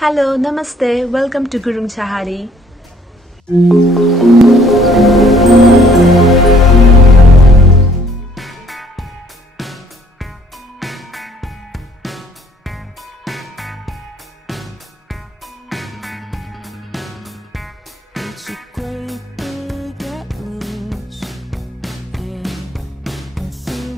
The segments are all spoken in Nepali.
Hello, Namaste. Welcome to Gurung Chahari.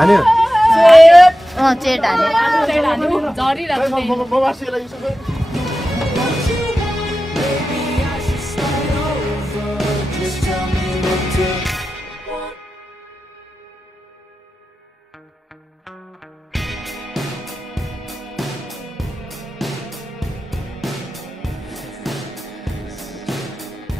हान्यो चेट हाल्यो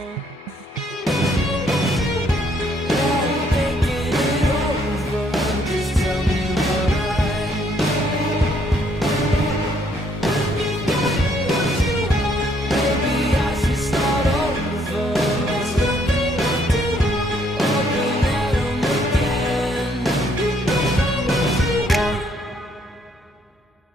Thank you.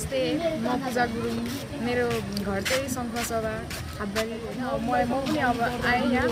नमस्ते म पूजा गुरुङ मेरो घर चाहिँ शङ्खसभा हातबारी। होइन म पनि अब आएँ यहाँ।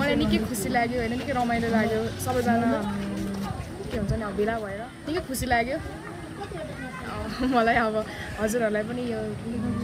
मलाई निकै खुसी लाग्यो होइन? निकै रमाइलो लाग्यो। सबैजना के हुन्छ नि अब भेला भएर निकै खुसी लाग्यो। मलाई अब हजुरहरूलाई पनि यो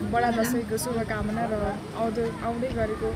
बडा दसैँको शुभकामना र आउँदो आउँदै गरेको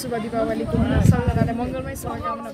शुभ दीपावलीको सबैजनालाई मङ्गलमय शुभकामना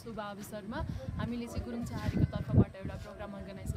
शुभ अवसरमा हामीले चाहिँ गुरुङ छहारीको तर्फबाट एउटा प्रोग्राम अर्गनाइज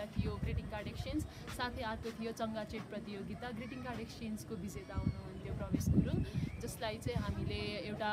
गरेको थियौँ ग्रिटिङ कार्ड एक्सचेन्ज साथै अर्को थियो चङ्गाचेट प्रतियोगिता। ग्रिटिङ कार्ड एक्सचेन्जको विजेता हुनुहुन्थ्यो प्रवेश गुरुङ जसलाई चाहिँ हामीले एउटा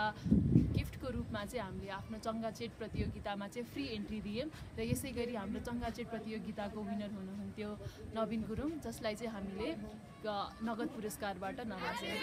गिफ्टको रूपमा चाहिँ हामीले आफ्नो चङ्गाचेट प्रतियोगितामा चाहिँ फ्री एन्ट्री दियौँ र यसै गरी हाम्रो चङ्गाचेट प्रतियोगिताको विनर हुनुहुन्थ्यो नवीन गुरुङ जसलाई चाहिँ हामीले नगद पुरस्कारबाट नवाज्यौँ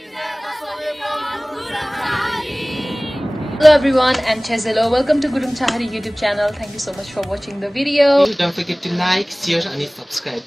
Hello everyone, I'm Chezelo. Welcome to Gurung Chahari YouTube channel. Thank you so much for watching the video. Don't forget to like, share, and subscribe.